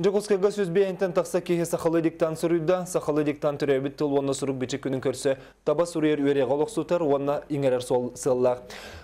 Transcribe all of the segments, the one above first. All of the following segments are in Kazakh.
Жокускайга сөз бейінтен тақса кейі сақалы диктан сұрыйда, сақалы диктан түрәбіт тыл онна сұрық бечек күнін көрсе, таба сұрыйер өре ғалық сұтар, онна иңерер сол сыллақ.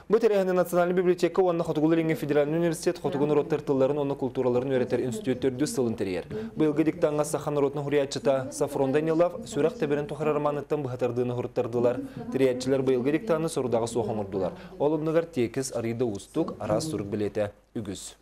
Бұл терехіні Национальный библиотека онна Хотугулы Реңе Федеральный университет Хотугун роттар тылларын, онна культураларын өретер институттөрді сылын терьер. Бұйылғы диктанға сахан ротны хуриятчыта Сафрон Данилов сүрақ тәбірін тұхарараманыттан бұхатардыны хұрыттардылар. Терьятчылар бұйылғы диктаны сұрдағы соғын ұрдылар. Олымныгар текіз арыйда устук, арас сұрық білеті үгіз.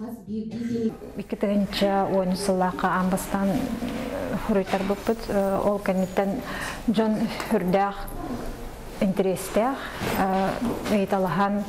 Тыгынча он сыллака амбастан хуруйтар буппут ол кенниттен жон хүрдах интерестях ыйталахан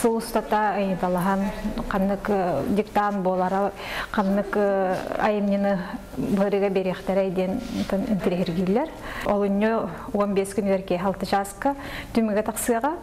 сылустата ыйталахан каннык диктан болара каннык айымнины бырыга берехтере ден интерергиллер олунню 15 күн верке халты жаска түмүгө таксыга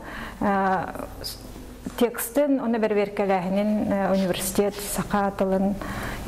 текстін оны бір беркеләһінен университет сақа тылын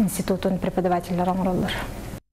институтын преподавательдер оңроллар.